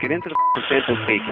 get into the simple speak.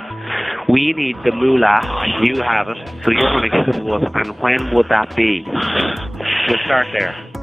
We need the moolah. You have it, so you're going to give it to us. And when would that be? We'll start there.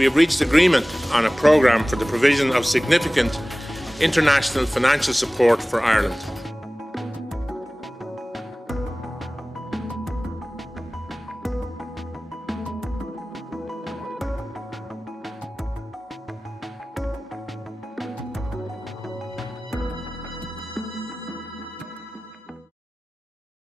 We have reached agreement on a programme for the provision of significant international financial support for Ireland.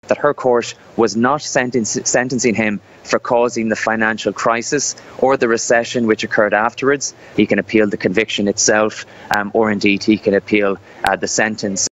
that her court was not sentencing him for causing the financial crisis or the recession which occurred afterwards. He can appeal the conviction itself, um, or indeed he can appeal uh, the sentence.